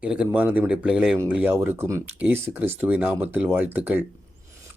எனக்கு தேவனுடைய பிள்ளைகளே உங்கள் யாவருக்கும் இயேசு கிறிஸ்துவின் நாமத்தில் வாழ்த்துக்கள்.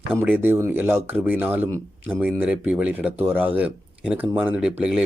நம்முடைய தேவன் எல்லா கிருபையினாலும் நம்மை நிரப்பி வழி நடத்துவராக. எனக்கு பிள்ளைகளே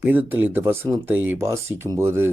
வேதத்தில் இந்த வசனத்தை வாசிக்கும்போது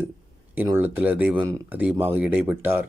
என் உள்ளத்தில் தேவன் அதிகமாக இடைப்பட்டார்.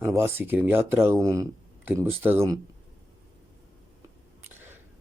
நான் வாசிக்கிறேன் யாத்ராகவும் தின் புஸ்தகம்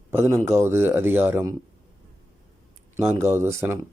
பதினான்காவது அதிகாரம் நான்காவது வசனம்.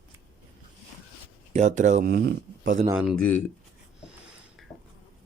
யாத்ராகமும் பதினான்கு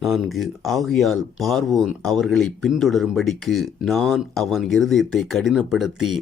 நான்கு. ஆகையால் பார்வோன் அவர்களை பின்தொடரும்படிக்கு நான் அவன் இருதயத்தை கடினப்படுத்தி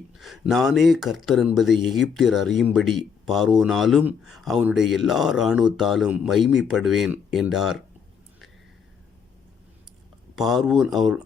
நானே கர்த்தர் என்பதை எகிப்தியர் அறியும்படி பார்வோனாலும் அவனுடைய எல்லா இராணுவத்தாலும் மைமைப்படுவேன் என்றார். பார்வோன் அவர்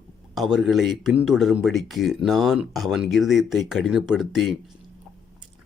அவர்களை பின்தொடரும்படிக்கு நான் அவன் இருதயத்தை கடினப்படுத்தி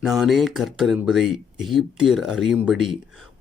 நானே கர்த்தர் என்பதை எகிப்தியர் அறியும்படி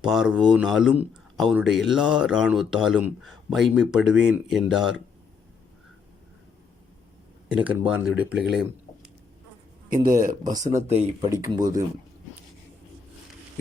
பார்வோனாலும் அவனுடைய எல்லா இராணுவத்தாலும் மைமைப்படுவேன் என்றார். எனக்கு அன்பானதுடைய பிள்ளைகளே இந்த வசனத்தை படிக்கும்போது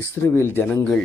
இஸ்ரேல் ஜனங்கள்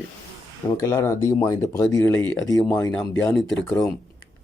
நமக்கு எல்லாரும் அதிகமாக இந்த பகுதிகளை அதிகமாக நாம் தியானித்திருக்கிறோம்.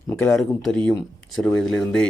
நமக்கு எல்லாருக்கும் தெரியும் சிறு வயதிலிருந்தே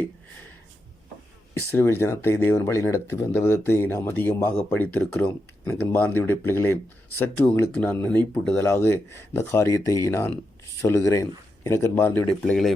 இஸ்ரேல் ஜனத்தை தேவன் வழிநடத்தி வந்த விதத்தை நாம் அதிகமாக படித்திருக்கிறோம். எனக்கு பாரதியுடைய பிள்ளைகளே சற்று உங்களுக்கு நான் நினைப்பூட்டுதலாக இந்த காரியத்தை நான் சொல்லுகிறேன். எனக்கு பாரதியுடைய பிள்ளைகளே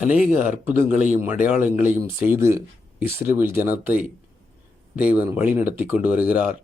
அநேக அற்புதங்களையும் அடையாளங்களையும் செய்து இஸ்ரேல் ஜனத்தை தேவன் வழிநடத்தி கொண்டு வருகிறார்.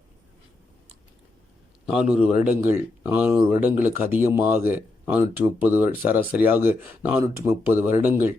நானூறு வருடங்கள் நானூறு வருடங்களுக்கு அதிகமாக நானூற்றி முப்பது சராசரியாக நானூற்றி முப்பது வருடங்கள்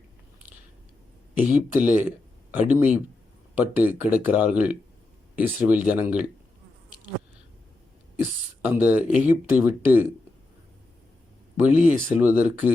எகிப்திலே அடிமைப்பட்டு கிடக்கிறார்கள் இஸ்ரேல் ஜனங்கள். இஸ் அந்த எகிப்தை விட்டு வெளியே செல்வதற்கு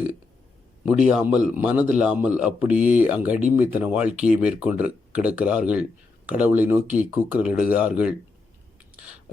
முடியாமல் மனதில்லாமல் அப்படியே அங்கு அடிமைத்தன வாழ்க்கையை மேற்கொண்டு கிடக்கிறார்கள். கடவுளை நோக்கி கூக்குரலிடுகிறார்கள்.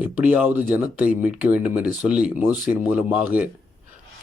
எப்படியாவது ஜனத்தை மீட்க வேண்டும் என்று சொல்லி மோசையின் மூலமாக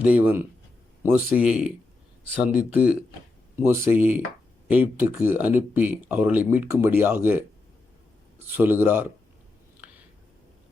தேவன் மோசையை சந்தித்து மோசையை எகிப்துக்கு அனுப்பி அவர்களை மீட்கும்படியாக சொல்லுகிறார்.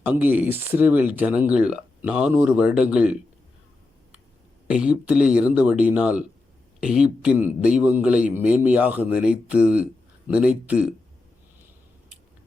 அங்கே இஸ்ரேவேல் ஜனங்கள் நானூறு வருடங்கள் எகிப்திலே இருந்தபடியினால் எகிப்தின் தெய்வங்களை மேன்மையாக நினைத்து நினைத்து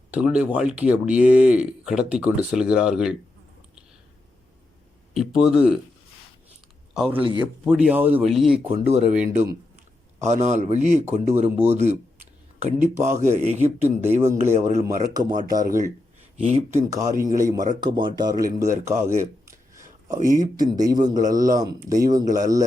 தங்களுடைய வாழ்க்கையை அப்படியே கடத்தி கொண்டு செல்கிறார்கள். இப்போது அவர்களை எப்படியாவது வெளியே கொண்டு வர வேண்டும். ஆனால் வெளியே கொண்டு வரும்போது கண்டிப்பாக எகிப்தின் தெய்வங்களை அவர்கள் மறக்க மாட்டார்கள். எகிப்தின் காரியங்களை மறக்க மாட்டார்கள் என்பதற்காக எகிப்தின் தெய்வங்கள் எல்லாம் தெய்வங்கள் அல்ல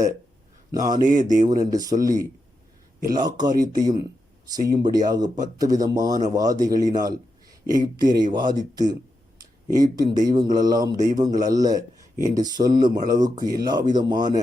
நானே தேவன் என்று சொல்லி எல்லா காரியத்தையும் செய்யும்படியாக பத்து விதமான வாதைகளினால் எகிப்தியரை வாதித்து எகிப்தின் தெய்வங்களெல்லாம் தெய்வங்கள் அல்ல என்று சொல்லும் அளவுக்கு எல்லா விதமான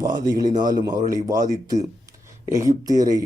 வாதிகளினாலும் அவர்களை வாதித்து எகிப்தியரை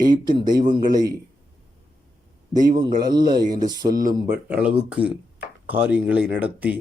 எகிப்தின் தெய்வங்களை தெய்வங்கள் அல்ல என்று சொல்லும் அளவுக்கு காரியங்களை நடத்தி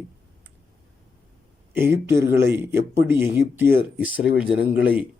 எகிப்தியர்களை எப்படி எகிப்தியர் இஸ்ரேல் ஜனங்களை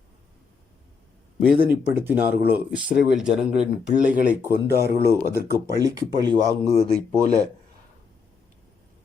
வேதனைப்படுத்தினார்களோ இஸ்ரேல் ஜனங்களின் பிள்ளைகளை கொன்றார்களோ அதற்கு பழிக்கு பழி வாங்குவதைப் போல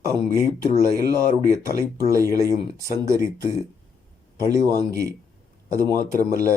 அவன் எகிப்தில் உள்ள எல்லாருடைய தலைப்பிள்ளைகளையும் சங்கரித்து பழி வாங்கி அது மாத்திரமல்ல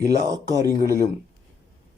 எல்லா காரியங்களிலும்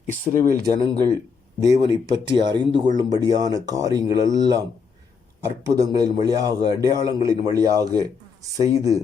இஸ்ரேவேல் ஜனங்கள் தேவனை பற்றி அறிந்து கொள்ளும்படியான காரியங்கள் எல்லாம் அற்புதங்களின் வழியாக அடையாளங்களின் வழியாக செய்து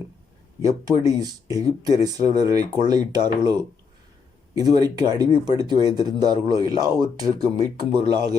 எப்படி எகிப்தியர் இஸ்ரேலரை கொள்ளையிட்டார்களோ இதுவரைக்கும் அடிமைப்படுத்தி வைத்திருந்தார்களோ எல்லாவற்றிற்கும் மீட்கும் பொருளாக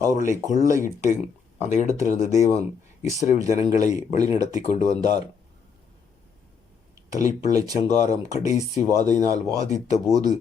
அவர்களை கொள்ளையிட்டு அந்த இடத்திலிருந்து தேவன் இஸ்ரேல் ஜனங்களை வழிநடத்தி கொண்டு வந்தார். தலைப்பிள்ளை சங்காரம் கடைசி வாதையினால் வாதித்த போது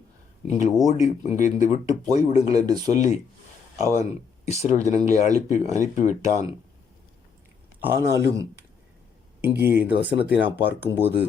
நீங்கள் ஓடி இங்கிருந்து விட்டு போய்விடுங்கள் என்று சொல்லி அவன் இஸ்ரேல் ஜனங்களை அனுப்பி அனுப்பிவிட்டான். ஆனாலும் இங்கே இந்த வசனத்தை நாம் பார்க்கும்போது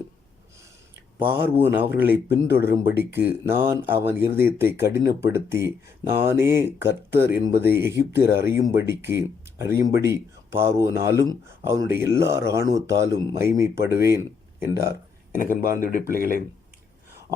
பார்வோன் அவர்களை பின்தொடரும்படிக்கு நான் அவன் இருதயத்தை கடினப்படுத்தி நானே கர்த்தர் என்பதை எகிப்தியர் அறியும்படிக்கு அறியும்படி பார்வோனாலும் அவனுடைய எல்லா இராணுவத்தாலும் மைமைப்படுவேன் என்றார். எனக்கு அன்பார்ந்தவுடைய பிள்ளைகளே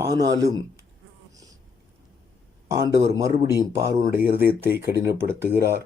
ஆனாலும் ஆண்டவர் மறுபடியும் பார்வனுடைய இருதயத்தை கடினப்படுத்துகிறார்.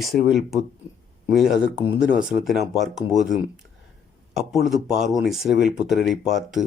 இஸ்ரேல் புத் அதற்கு முந்தின வசனத்தை நாம் பார்க்கும்போது அப்பொழுது பார்வோன் இஸ்ரேவேல் புத்திரரை பார்த்து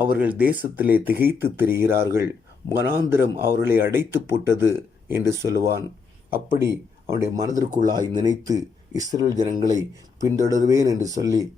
அவர்கள் தேசத்திலே திகைத்து திரிகிறார்கள் வனாந்திரம் அவர்களை அடைத்து போட்டது என்று சொல்லுவான். அப்படி அவனுடைய மனதிற்குள்ளாய் நினைத்து இஸ்ரேல் ஜனங்களை பின்தொடர்வேன் என்று சொல்லி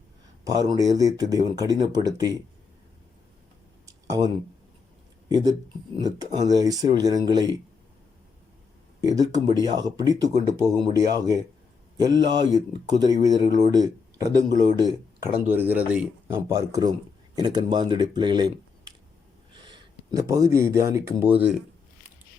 பார்வனுடைய இருதயத்தை தேவன் கடினப்படுத்தி அவன் எதிர் அந்த இஸ்ரேல் ஜனங்களை எதிர்க்கும்படியாக பிடித்து கொண்டு போகும்படியாக எல்லா குதிரை வீரர்களோடு ரதங்களோடு கடந்து வருகிறதை நாம் பார்க்கிறோம். எனக்கு அன்பார்ந்துடைய பிள்ளைகளே இந்த பகுதியை தியானிக்கும் போது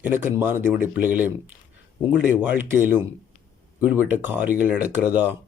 எனக்கு அன்பான தேவனுடைய பிள்ளைகளே உங்களுடைய வாழ்க்கையிலும் விடுபட்ட காரியங்கள் நடக்கிறதா?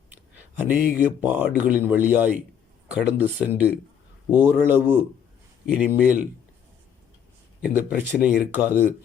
அநேக பாடுகளின் வழியாய் கடந்து சென்று ஓரளவு இனிமேல் இந்த பிரச்சனை இருக்காது.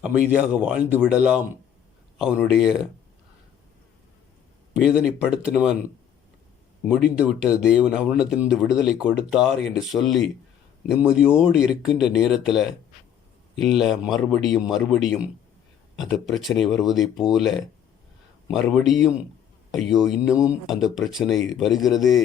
அமைதியாக வாழ்ந்து விடலாம். அவனுடைய வேதனைப்படுத்தினவன் முடிந்து விட்டது தேவன் அவனத்திலிருந்து விடுதலை கொடுத்தார் என்று சொல்லி நிம்மதியோடு இருக்கின்ற நேரத்தில் இல்லை மறுபடியும் மறுபடியும் அந்த பிரச்சனை வருவதைப் போல மறுபடியும் ஐயோ இன்னமும் அந்த பிரச்சனை வருகிறதே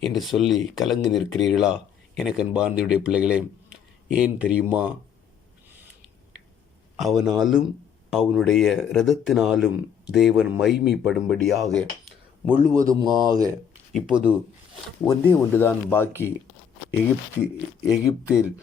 என்று சொல்லி கலங்கி நிற்கிறீர்களா எனக்கு அன்பார்ந்தனுடைய பிள்ளைகளே? ஏன் தெரியுமா? அவனாலும் அவனுடைய ரதத்தினாலும் தேவன் மைமைப்படும்படியாக முழுவதுமாக இப்போது ஒன்றே ஒன்றுதான் பாக்கி எகிப்தி எகிப்தில்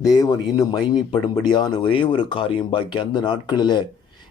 தேவன் இன்னும் மைமைப்படும்படியான ஒரே ஒரு காரியம் பாக்கி அந்த நாட்களில்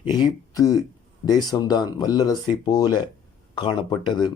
எகிப்து தேசம்தான் வல்லரசை போல காணப்பட்டது.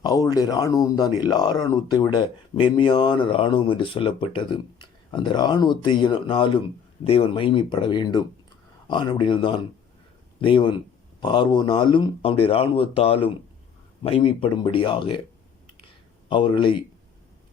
அவருடைய இராணுவம் தான் எல்லா இராணுவத்தை விட மேன்மையான இராணுவம் என்று சொல்லப்பட்டது. அந்த இராணுவத்தை நாளும் தேவன் மைமைப்பட வேண்டும். ஆனபடியில்தான் தேவன் பார்வோனாலும் அவனுடைய இராணுவத்தாலும் மைமைப்படும்படியாக அவர்களை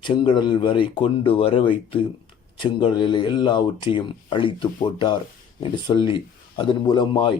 செங்கடல் வரை கொண்டு வர வைத்து செங்கடலில் எல்லாவற்றையும் அழித்து போட்டார் என்று சொல்லி அதன் மூலமாய்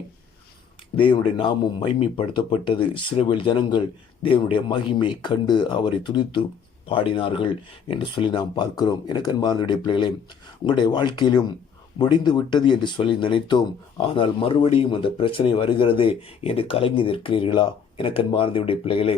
தேவனுடைய நாமும் மைமைப்படுத்தப்பட்டது. சிறுவில் ஜனங்கள் தேவனுடைய மகிமை கண்டு அவரை துதித்து பாடினார்கள் என்று சொல்லி நாம் பார்க்கிறோம். எனக்கு அன்பானுடைய பிள்ளைகளே உங்களுடைய வாழ்க்கையிலும் முடிந்து விட்டது என்று சொல்லி நினைத்தோம். ஆனால் மறுபடியும் அந்த பிரச்சனை வருகிறதே என்று கலங்கி நிற்கிறீர்களா? எனக்கு அன்பானதுடைய பிள்ளைகளே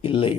இல்லை.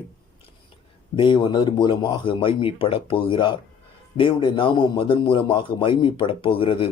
தேவன் அதன் மூலமாக மைமைப்படப் போகிறார். தேவனுடைய நாமம் அதன் மூலமாக மைமைப்படப் போகிறது.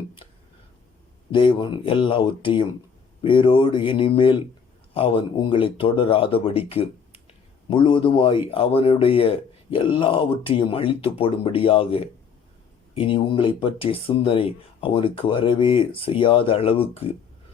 தேவன் எல்லாவற்றையும் வேரோடு இனிமேல் அவன் உங்களை தொடராதபடிக்கு முழுவதுமாய் அவனுடைய எல்லாவற்றையும் அழித்து போடும்படியாக இனி உங்களை பற்றிய சிந்தனை அவனுக்கு வரவே செய்யாத அளவுக்கு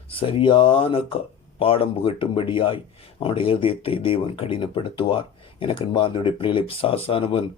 சரியான க பாடம் புகட்டும்படியாய் அவனுடைய இருதயத்தை தேவன் கடினப்படுத்துவார். எனக்கு அன்பாந்தனுடைய பிள்ளைகளை சாசானவன்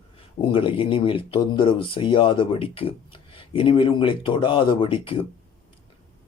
உங்களை இனிமேல் தொந்தரவு செய்யாதபடிக்கு இனிமேல் உங்களை தொடாதபடிக்கு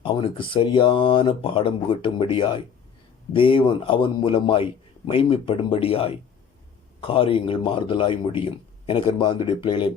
அவனுக்கு சரியான பாடம் புகட்டும்படியாய் தேவன் அவன் மூலமாய் மைமைப்படும்படியாய் காரியங்கள் மாறுதலாய் முடியும். எனக்கு அன்பாந்துடைய பிள்ளைகளே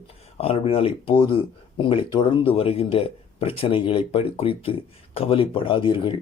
ஆனால் இப்போது உங்களை தொடர்ந்து வருகின்ற பிரச்சனைகளை படி குறித்து கவலைப்படாதீர்கள்.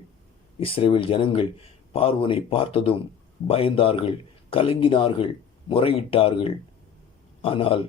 இஸ்ரேவில் ஜனங்கள் பார்வனை பார்த்ததும் பயந்தார்கள் கலங்கினார்கள் முறையிட்டார்கள். ஆனால்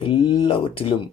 எல்லாவற்றிலும்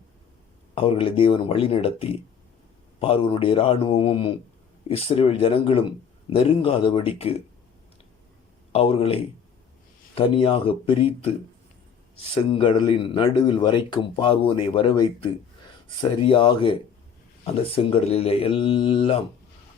அவர்களை தேவன் வழிநடத்தி பார்வனுடைய இராணுவமும் இஸ்ரேல் ஜனங்களும் நெருங்காதபடிக்கு அவர்களை தனியாக பிரித்து செங்கடலின் நடுவில் வரைக்கும் பார்வோனை வரவைத்து சரியாக அந்த செங்கடலில் எல்லாம்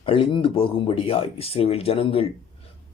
அழிந்து போகும்படியாய் இஸ்ரேல் ஜனங்கள்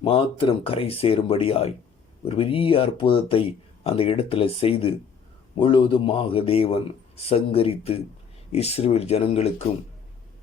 மாத்திரம் கரை சேரும்படியாய் ஒரு பெரிய அற்புதத்தை அந்த இடத்துல செய்து முழுவதுமாக தேவன் சங்கரித்து இஸ்ரேல் ஜனங்களுக்கும்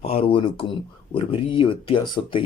பார்வனுக்கும் ஒரு பெரிய வித்தியாசத்தை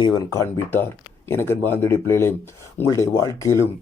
தேவன் காண்பித்தார். எனக்கு அன்பார்ந்தடைய பிள்ளைகளே உங்களுடைய வாழ்க்கையிலும்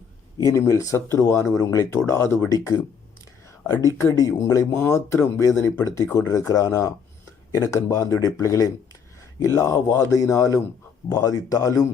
இனிமேல் சத்ருவானவர் உங்களை தொடாதபடிக்கு அடிக்கடி உங்களை மாத்திரம் வேதனைப்படுத்தி கொண்டிருக்கிறானா? எனக்கு அன்பார்ந்தடைய பிள்ளைகளே எல்லா வாதையினாலும் பாதித்தாலும்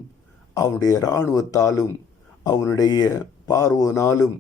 அவனுடைய இராணுவத்தாலும் அவனுடைய பார்வனாலும்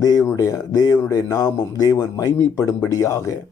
தேவனுடைய தேவனுடைய நாமம் தேவன் மைமைப்படும்படியாக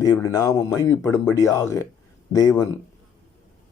தேவனுடைய நாமம் மைமைப்படும்படியாக தேவன்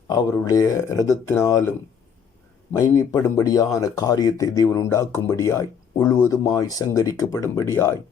அவருடைய ரதத்தினாலும் மைமைப்படும்படியான காரியத்தை தேவன் உண்டாக்கும்படியாய் முழுவதுமாய் சங்கரிக்கப்படும்படியாய்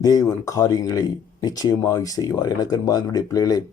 தேவன் காரியங்களை நிச்சயமாய் செய்வார். எனக்கு அன்பானுடைய பிள்ளைகளே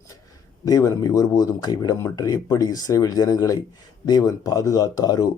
தேவன் நம்மை ஒருபோதும் கைவிட மாட்டார் எப்படி இஸ்ரேவில் ஜனங்களை தேவன் பாதுகாத்தாரோ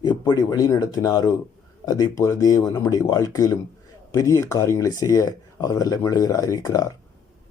எப்படி வழிநடத்தினாரோ அதே போல தேவன் நம்முடைய வாழ்க்கையிலும் பெரிய காரியங்களை செய்ய அவர் வல்லமிழுகிறார் இருக்கிறார்.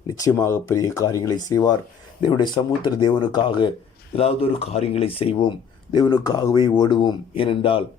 நிச்சயமாக பெரிய காரியங்களை செய்வார். தேவனுடைய சமூத்திர தேவனுக்காக ஏதாவது ஒரு காரியங்களை செய்வோம். தேவனுக்காகவே ஓடுவோம். ஏனென்றால்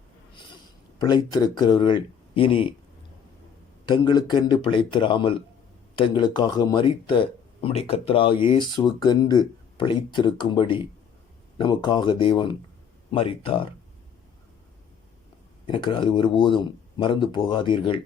பிழைத்திருக்கிறவர்கள் இனி தங்களுக்கென்று பிழைத்திராமல் தங்களுக்காக மறித்த நம்முடைய கர்த்தரா இயேசுவுக்கென்று பிழைத்திருக்கும்படி நமக்காக தேவன் மறித்தார் எனக்கு அது ஒருபோதும் மறந்து போகாதீர்கள்.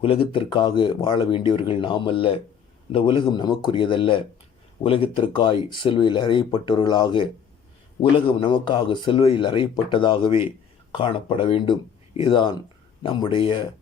உலகத்திற்காக வாழ வேண்டியவர்கள் நாம் அல்ல இந்த உலகம் நமக்குரியதல்ல. உலகத்திற்காய் சிலுவையில் அறையப்பட்டவர்களாக உலகம் நமக்காக சிலுவையில் அறையப்பட்டதாகவே காணப்பட வேண்டும். இதுதான் நம்முடைய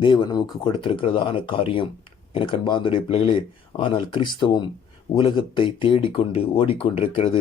தேவன் நமக்கு கொடுத்திருக்கிறதான காரியம். எனக்கு அன்பாந்துடைய பிள்ளைகளே ஆனால் கிறிஸ்தவம் உலகத்தை தேடிக்கொண்டு ஓடிக்கொண்டிருக்கிறது.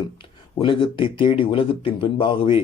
உலகத்தை தேடி உலகத்தின் பின்பாகவே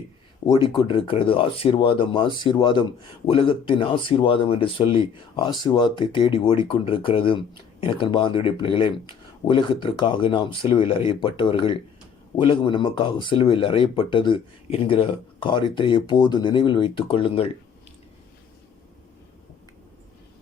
ஓடிக்கொண்டிருக்கிறது. ஆசீர்வாதம் ஆசீர்வாதம். உலகத்தின் ஆசீர்வாதம் என்று சொல்லி ஆசீர்வாதத்தை தேடி ஓடிக்கொண்டிருக்கிறது. எனக்கு அன்பாந்துடைய பிள்ளைகளே உலகத்திற்காக நாம் சிலுவையில் அறையப்பட்டவர்கள் உலகம் நமக்காக சிலுவையில் அறையப்பட்டது என்கிற காரியத்தை எப்போது நினைவில் வைத்துக் கொள்ளுங்கள்.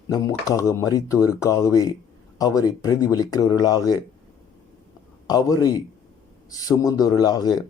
நமக்காக மறித்தவருக்காகவே அவரை பிரதிபலிக்கிறவர்களாக அவரை சுமந்தவர்களாக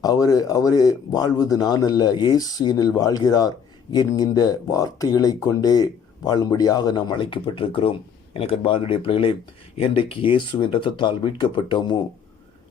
அவர் அவரே வாழ்வது நான் அல்ல இயேசு எனில் வாழ்கிறார் என்கின்ற வார்த்தைகளை கொண்டே வாழும்படியாக நாம் அழைக்கப்பட்டிருக்கிறோம். எனக்கு அன்பானுடைய பிள்ளைகளே என்றைக்கு இயேசுவின் ரத்தத்தால் மீட்கப்பட்டோமோ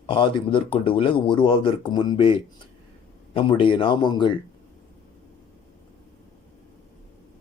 ஆதி முதற்கொண்டு உலகம் உருவாவதற்கு முன்பே நம்முடைய நாமங்கள்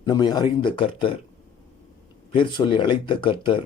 நம்மை அறிந்த கர்த்தர் பேர் சொல்லி அழைத்த கர்த்தர்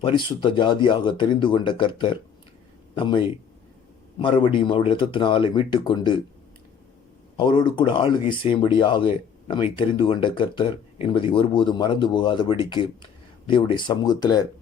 பரிசுத்த ஜாதியாக தெரிந்து கொண்ட கர்த்தர் நம்மை மறுபடியும் அவருடைய ரத்தத்தினாலே மீட்டுக்கொண்டு அவரோடு கூட ஆளுகை செய்யும்படியாக நம்மை தெரிந்து கொண்ட கர்த்தர் என்பதை ஒருபோதும் மறந்து போகாதபடிக்கு தேவனுடைய சமூகத்தில்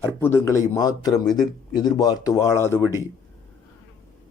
அற்புதங்களை மாத்திரம் எதிர் எதிர்பார்த்து வாழாதபடி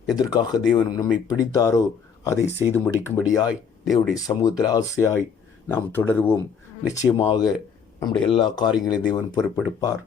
எதற்காக தேவன் நம்மை பிடித்தாரோ அதை செய்து முடிக்கும்படியாய் தேவனுடைய சமூகத்தில் ஆசையாய் நாம் தொடருவோம். நிச்சயமாக நம்முடைய எல்லா காரியங்களையும் தேவன் பொறுப்பெடுப்பார்.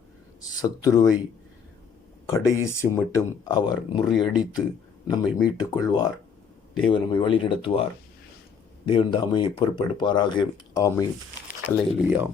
சத்துருவை கடைசி மட்டும் அவர் முறியடித்து நம்மை மீட்டுக் கொள்வார் தேவன் நம்மை வழி நடத்துவார் தேவன் தாமே பொறுப்பெடுப்பாராக. ஆமீன். அல்லையா